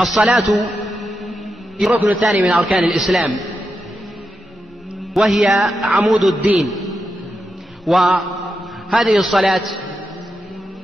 الصلاة الركن الثاني من أركان الإسلام وهي عمود الدين. وهذه الصلاة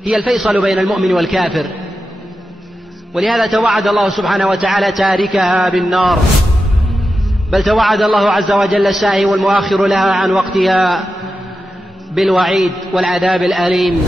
هي الفيصل بين المؤمن والكافر. ولهذا توعد الله سبحانه وتعالى تاركها بالنار. بل توعد الله عز وجل الساهي والمؤخر لها عن وقتها بالوعيد والعذاب الأليم.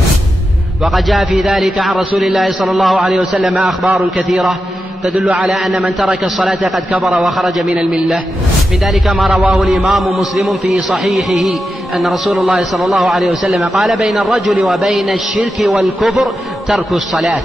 وقد جاء في ذلك عن رسول الله صلى الله عليه وسلم أخبار كثيرة تدل على أن من ترك الصلاة قد كبر وخرج من الملة. من ذلك ما رواه الإمام مسلم في صحيحه أن رسول الله صلى الله عليه وسلم قال بين الرجل وبين الشرك والكفر ترك الصلاة.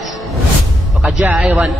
وقد جاء أيضا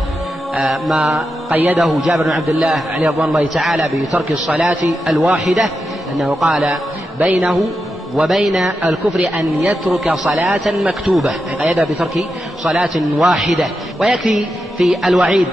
آه، ما قيده جابر بن عبد الله عليه رضوان الله تعالى بترك الصلاة الواحدة أنه قال بينه وبين الكفر أن يترك صلاة مكتوبة قيدها بترك صلاة واحدة. ويكفي في الوعيد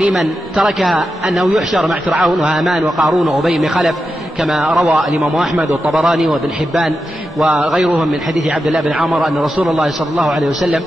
في من تركها أنه يحشر مع فرعون وهامان وقارون وأبي بن خلف كما روى الإمام أحمد والطبراني وابن حبان وغيرهم من حديث عبد الله بن عمر أن رسول الله صلى الله عليه وسلم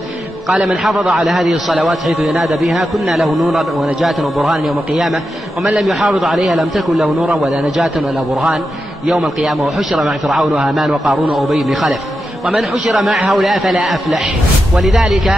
قال من حافظ على هذه الصلوات حيث ينادى بها كنا له نورا ونجاة وبرهانا يوم القيامة ومن لم يحافظ عليها لم تكن له نورا ولا نجاة ولا برهان يوم القيامة وحشر مع فرعون وهامان وقارون وأبي بن خلف ومن حشر مع هؤلاء فلا أفلح ولذلك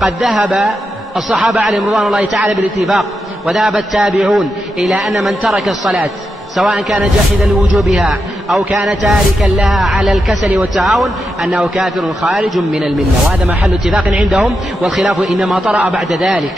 قد ذهب الصحابة عليهم رضوان الله تعالى بالاتفاق وذهب التابعون إلى أن من ترك الصلاة سواء كان جاحدا لوجوبها أو كان تاركا لها على الكسل والتعاون أنه كافر خارج من الملة وهذا محل اتفاق عندهم والخلاف إنما طرأ بعد ذلك.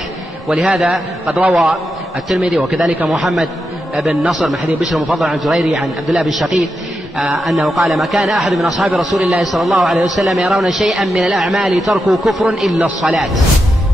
ولهذا قد روى الترمذي وكذلك محمد بن نصر من حديث بشر المفضل عن جريري عن عبد الله بن شقيق آه، أنه قال ما كان أحد من أصحاب رسول الله صلى الله عليه وسلم يرون شيئا من الأعمال تركوا كفر إلا الصلاة.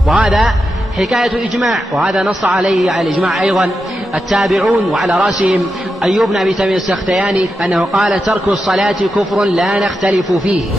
وهذا حكاية إجماع وهذا نص عليه على الإجماع أيضا. التابعون وعلى رأسهم أيوب بن أبي تميم السختياني أنه قال ترك الصلاة كفر لا نختلف فيه.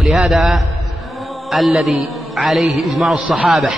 ولهذا الذي عليه إجماع الصحابة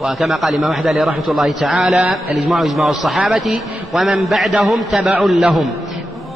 وكما قال الإمام أحمد عليه رحمة الله تعالى الإجماع إجماع الصحابة ومن بعدهم تبع لهم.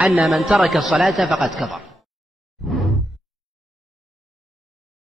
أن من ترك الصلاة فقد كفر.